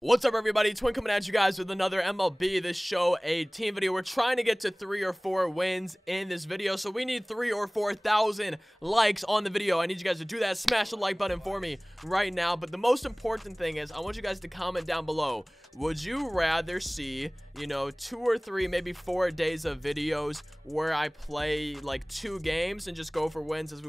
What's up everybody, Twin coming at you guys with another MLB The Show a team video. We're trying to get to three or four wins in this video, so we need three or four thousand likes on the video. I need you guys to do that, smash the like button for me right now. But the most important thing is I want you guys to comment down below. Would you rather see, you know, two or three, maybe four days of videos where I play like two games and just go for wins as we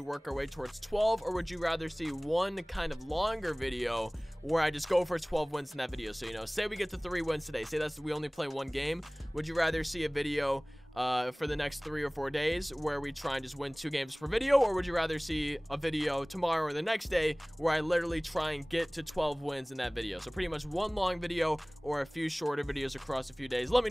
work our way towards 12? Or would you rather see one kind of longer video where I just go for 12 wins in that video. So, you know, say we get to three wins today. Say that's we only play one game. Would you rather see a video uh, for the next three or four days where we try and just win two games per video? Or would you rather see a video tomorrow or the next day where I literally try and get to 12 wins in that video? So pretty much one long video or a few shorter videos across a few days. Let me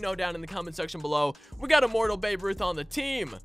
know down in the comment section below. We got Immortal Babe Ruth on the team.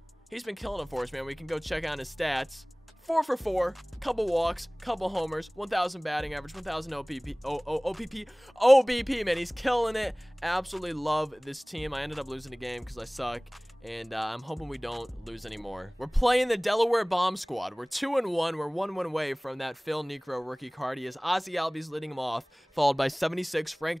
He's been killing it for us, man. We can go check out his stats four for four, couple walks, couple homers, 1,000 batting average, 1,000 OPP, o, o, OPP, OBP, man. He's killing it. Absolutely love this team. I ended up losing the game because I suck. And uh, I'm hoping we don't lose anymore. We're playing the Delaware Bomb Squad. We're 2 and one. We're 1 1 away from that Phil Niekro rookie card. He is Ozzy Albies leading him off, followed by 76 Frank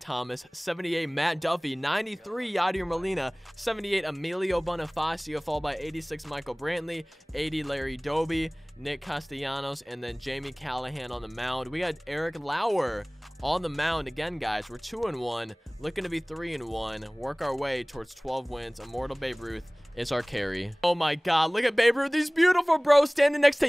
Thomas, 78 Matt Duffy, 93 Yadier Molina, 78 Emilio Bonifacio, followed by 86 Michael Brantley, 80 Larry Doby, Nick Castellanos, and then Jamie Callahan on the mound. We got Eric Lauer on the mound again, guys. We're 2 and one, looking to be 3 and one. Work our way towards 12 wins. Immortal Babe Ruth is our carry. Oh my god, look at Babe Ruth. He's beautiful, bro. Standing next to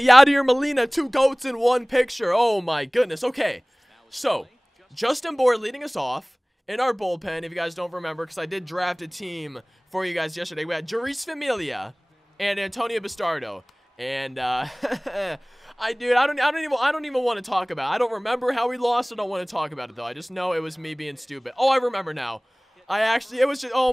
Yadier Molina. Two goats in one picture. Oh my goodness. Okay, so Justin Bour leading us off in our bullpen. If you guys don't remember, because I did draft a team for you guys yesterday. We had Jeurys Familia and Antonio Bastardo. And uh, I dude, I don't I don't even I don't even want to talk about. It. I don't remember how we lost. I don't want to talk about it though. I just know it was me being stupid. Oh, I remember now. I actually it was just oh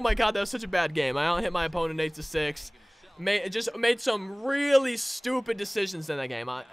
my god, that was such a bad game. I only hit my opponent 8 to 6. Made just made some really stupid decisions in that game. I, I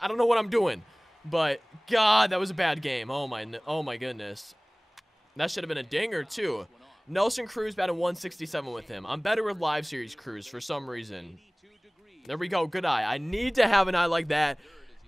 I don't know what I'm doing. But god, that was a bad game. Oh my oh my goodness. That should have been a dinger too. Nelson Cruz batted 167 with him. I'm better with live series Cruz for some reason. There we go. Good eye. I need to have an eye like that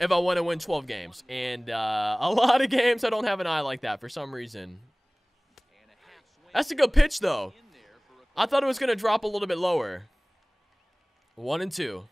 if I want to win 12 games. And uh, a lot of games I don't have an eye like that for some reason. That's a good pitch, though. I thought it was going to drop a little bit lower. One and two.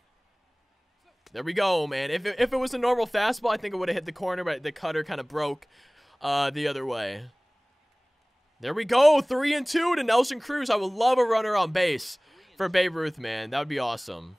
There we go, man. If it, if it was a normal fastball, I think it would have hit the corner, but the cutter kind of broke uh, the other way. There we go. Three and two to Nelson Cruz. I would love a runner on base for Babe Ruth, man. That would be awesome.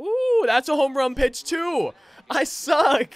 Ooh, that's a home run pitch, too. I suck.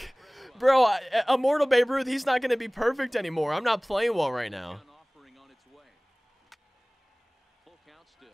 Bro, Immortal Babe Ruth, he's not going to be perfect anymore. I'm not playing well right now.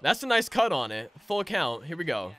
That's a nice cut on it. Full count. Here we go.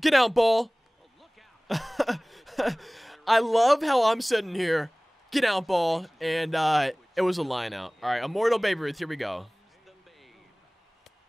Get out, ball. I love how I'm sitting here. Get out ball. And uh, it was a line out. All right, Immortal Babe Ruth. Here we go.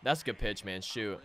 That's a good pitch, man. Shoot.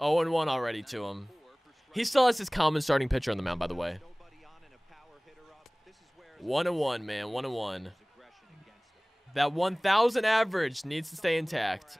0-1 already to him. He still has his common starting pitcher on the mound, by the way. One and one, man. One and one. That 1,000 average needs to stay intact.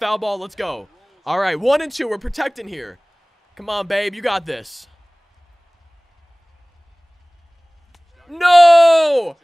Foul ball. Let's go. All right, 1 and 2. We're protecting here. Come on, babe. You got this. No!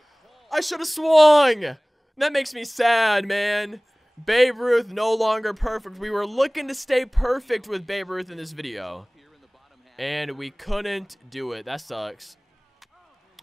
I should have swung. That makes me sad, man. Babe Ruth no longer perfect. We were looking to stay perfect with Babe Ruth in this video. And we couldn't do it. That sucks.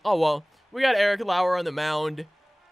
Oh, well. We got Eric Lauer on the mound.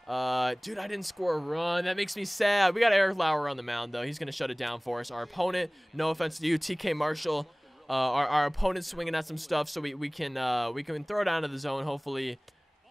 Uh, dude, I didn't score a run. That makes me sad. We got Eric Lauer on the mound, though. He's going to shut it down for us. Our opponent, no offense to you, TK Marshall, uh, our, our opponent's swinging at some stuff, so we, we can uh, we can throw it down to the zone, hopefully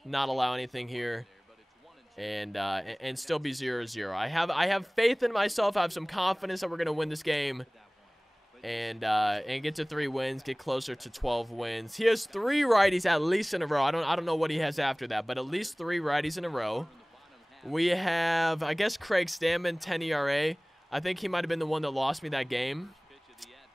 not allow anything here, and uh, and still be 0-0. I have I have faith in myself. I have some confidence that we're going to win this game and uh, and get to three wins, get closer to 12 wins. He has three righties at least in a row. I don't I don't know what he has after that, but at least three righties in a row. We have, I guess, Craig Stammen, 10 ERA. I think he might have been the one that lost me that game.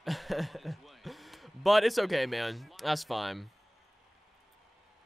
But it's okay, man. That's fine.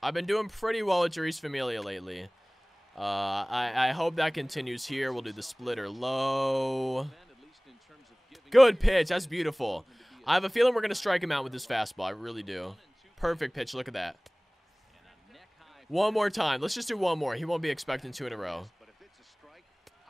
I've been doing pretty well with Jeurys Familia lately. Uh, I, I hope that continues here. We'll do the splitter low. Good pitch. That's beautiful. I have a feeling we're going to strike him out with this fastball. I really do. Perfect pitch. Look at that. One more time. Let's just do one more. He won't be expecting two in a row.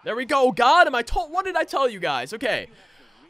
There we go. Got him. I told. What did I tell you guys? Okay.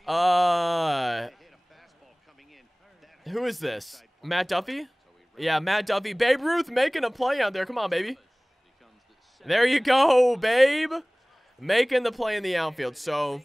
Uh. Who is this? Matt Duffy? Yeah, Matt Duffy. Babe Ruth making a play out there. Come on, baby. There you go, babe. Making the play in the outfield. So,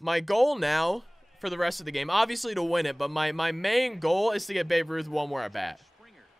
my goal now for the rest of the game, obviously to win it, but my, my main goal is to get Babe Ruth one more at bat.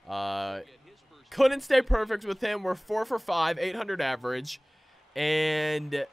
Uh, couldn't stay perfect with him. We're 4 for 5, 800 average. And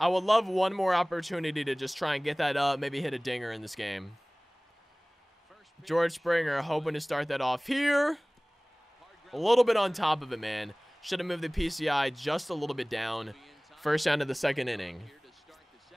I would love one more opportunity to just try and get that up, maybe hit a dinger in this game. George Springer hoping to start that off here. A little bit on top of it, man. Should have moved the PCI just a little bit down. First down of the second inning.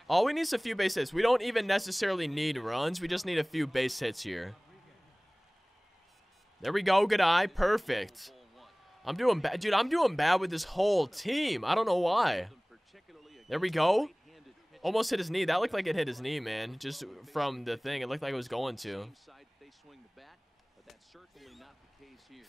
All we need is a few base hits. We don't even necessarily need runs. We just need a few base hits here. There we go. Good eye. Perfect. I'm doing bad. Dude, I'm doing bad with this whole team. I don't know why. There we go. Almost hit his knee. That looked like it hit his knee, man. Just from the thing. It looked like it was going to.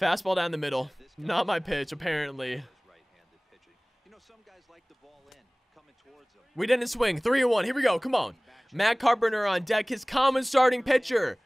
Fastball down the middle. Not my pitch, apparently. We didn't swing. 3 and 1. Here we go. Come on. Matt Carpenter on deck. His common starting pitcher.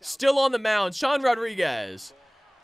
Still on the mound. Sean Rodriguez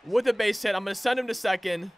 with a base hit. I'm going to send him to second.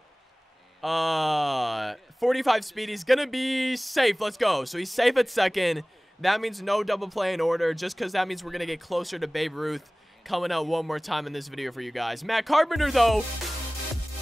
Uh, 45 speed. He's going to be safe. Let's go. So he's safe at second. That means no double play in order just because that means we're going to get closer to Babe Ruth coming out one more time in this video for you guys. Matt Carpenter, though,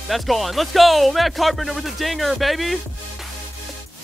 that's gone. Let's go. Matt Carpenter with a dinger, baby.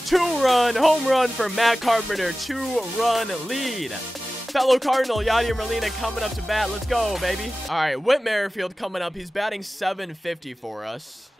Two-run home run for Matt Carpenter. Two-run lead. Fellow Cardinal, Yadier Molina coming up to bat. Let's go, baby. All right, Whit Merrifield coming up. He's batting 750 for us.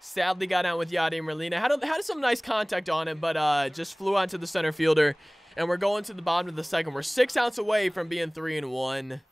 Sadly got out with Yadier Molina. Had, a, had some nice contact on him, but uh, just flew onto the center fielder. And we're going to the bottom of the second. We're six outs away from being three and one.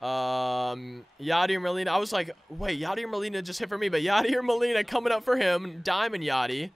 Um, Yadier Molina. I was like, wait, Yadier Molina just hit for me, but Yadier Molina coming up for him. Diamond Yadi.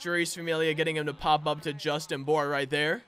Jeurys Familia getting him to pop up to Justin Bour right there.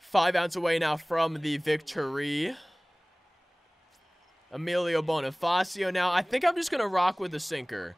Five outs away now from the victory. Emilio Bonifacio now. I think I'm just going to rock with the sinker.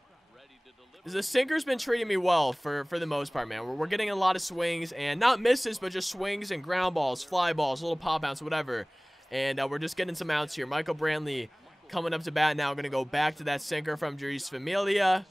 The sinker's been treating me well for, for the most part, man. We're, we're getting a lot of swings and not misses, but just swings and ground balls, fly balls, little pop outs, whatever. And uh, we're just getting some outs here. Michael Brantley coming up to bat now. Going to go back to that sinker from Jeurys Familia.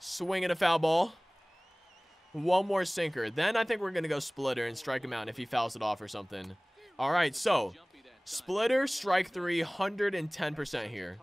Swinging a foul ball. One more sinker. Then I think we're going to go splitter and strike him out if he fouls it off or something. All right, so splitter, strike three, 110% here.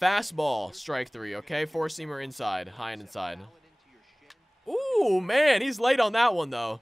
Fastball, strike three, okay? Four-seamer inside, high and inside. Ooh, man, he's late on that one, though.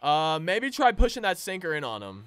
Uh, maybe try pushing that sinker in on him.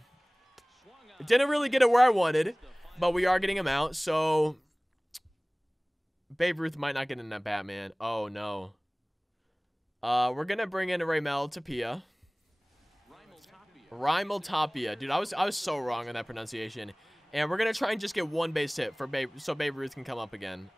It didn't really get it where I wanted, but we are getting him out, so... Babe Ruth might not get in that Batman. Oh, no. Uh, we're gonna bring in Raimel Tapia. Raimel Tapia. Dude, I was I was so wrong on that pronunciation. And we're gonna try and just get one base hit for Babe so Babe Ruth can come up again.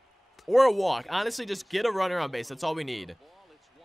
Or a walk. Honestly, just get a runner on base. That's all we need.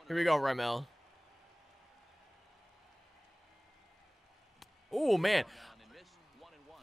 Here we go, Raimel. Oh, man.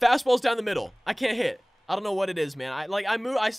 Fastball's down the middle. I can't hit. I don't know what it is, man. I like I move I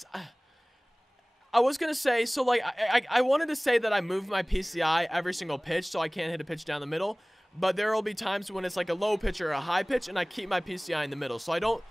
I was gonna say so like I, I I wanted to say that I move my PCI every single pitch so I can't hit a pitch down the middle, but there will be times when it's like a low pitch or a high pitch and I keep my PCI in the middle. So I don't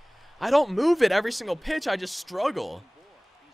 I don't move it every single pitch. I just struggle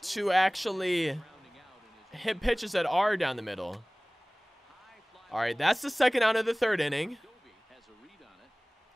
to actually hit pitches that are down the middle. All right, that's the second out of the third inning.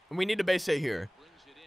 And we need a base hit here.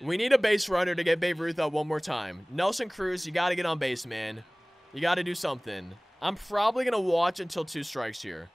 We need a base runner to get Babe Ruth up one more time. Nelson Cruz, you got to get on base, man. You got to do something. I'm probably going to watch until two strikes here.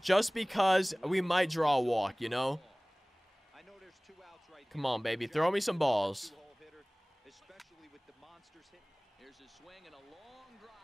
Just because we might draw a walk, you know? Come on, baby. Throw me some balls.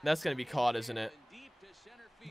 That's going to be caught, isn't it?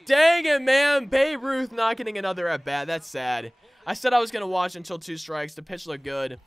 Dang it, man. Babe Ruth not getting another at bat. That's sad. I said I was going to watch until two strikes. The pitch looked good.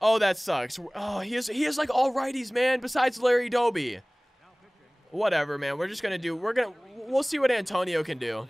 Oh, that sucks. Oh, he is, he has like all righties, man, besides Larry Doby. Whatever, man. We're just going to do, we're going to, we'll see what Antonio can do.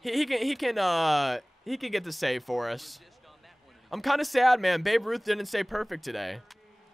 he, he can he can uh he can get the save for us. I'm kind of sad, man. Babe Ruth didn't stay perfect today.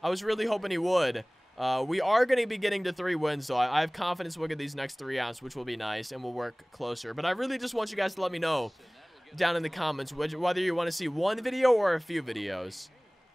I was really hoping he would. Uh, we are going to be getting to three wins, so I, I, have confidence we'll get these next three outs, which will be nice, and we'll work closer. But I really just want you guys to let me know down in the comments whether you want to see one video or a few videos.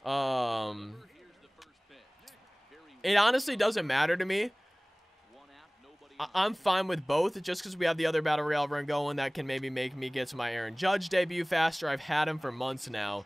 Um, it honestly doesn't matter to me. I am fine with both, just because we have the other Battle Royale run going that can maybe make me get to my Aaron Judge debut faster. I've had him for months now,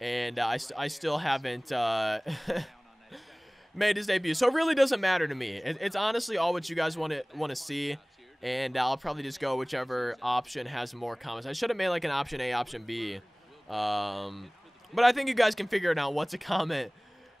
and uh, I, st I still haven't uh, made his debut. So it really doesn't matter to me. It, it's honestly all what you guys want to want to see, and I'll probably just go whichever option has more comments. I should have made like an option A, option B, um, but I think you guys can figure it out what's a comment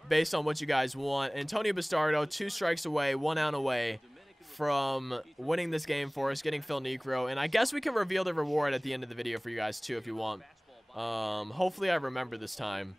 based on what you guys want. Antonio Bastardo, two strikes away, one out away from winning this game for us, getting Phil Niekro. And I guess we can reveal the reward at the end of the video for you guys, too, if you want. Um, hopefully I remember this time.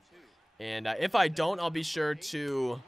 And uh, if I don't, I'll be sure to...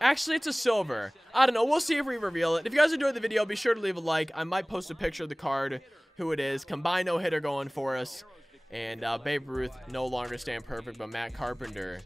Actually, it's a silver. I don't know. We'll see if we reveal it. If you guys enjoyed the video, be sure to leave a like. I might post a picture of the card, who it is. Combine no-hitter going for us. And uh, Babe Ruth no longer staying perfect, but Matt Carpenter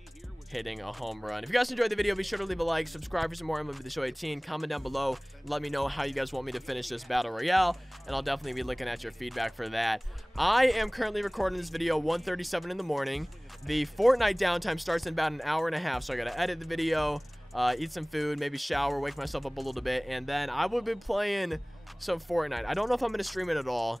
hitting a home run. If you guys enjoyed the video, be sure to leave a like, subscribe for some more MLB The Show 18, comment down below, let me know how you guys want me to finish this Battle Royale, and I'll definitely be looking at your feedback for that. I am currently recording this video 1.37 in the morning. The Fortnite downtime starts in about an hour and a half, so I gotta edit the video, uh, eat some food, maybe shower, wake myself up a little bit, and then I will be playing some Fortnite. I don't know if I'm gonna stream it at all,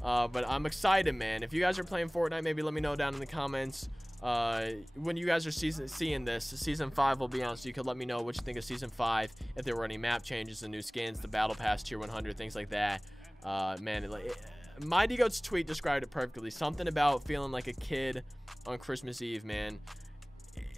uh, but I'm excited, man. If you guys are playing Fortnite, maybe let me know down in the comments uh, when you guys are season, seeing this, season five will be on, so you could let me know what you think of season five. If there were any map changes, the new skins, the battle pass, tier 100, things like that. Uh, man, it, it, Mighty Goat's tweet described it perfectly. Something about feeling like a kid on Christmas Eve, man.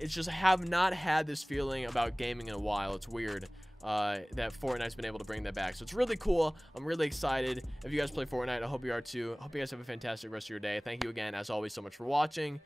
It's just have not had this feeling about gaming in a while. It's weird uh, that Fortnite's been able to bring that back. So it's really cool. I'm really excited. If you guys play Fortnite, I hope you are too. I hope you guys have a fantastic rest of your day. Thank you again, as always, so much for watching.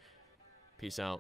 Peace out.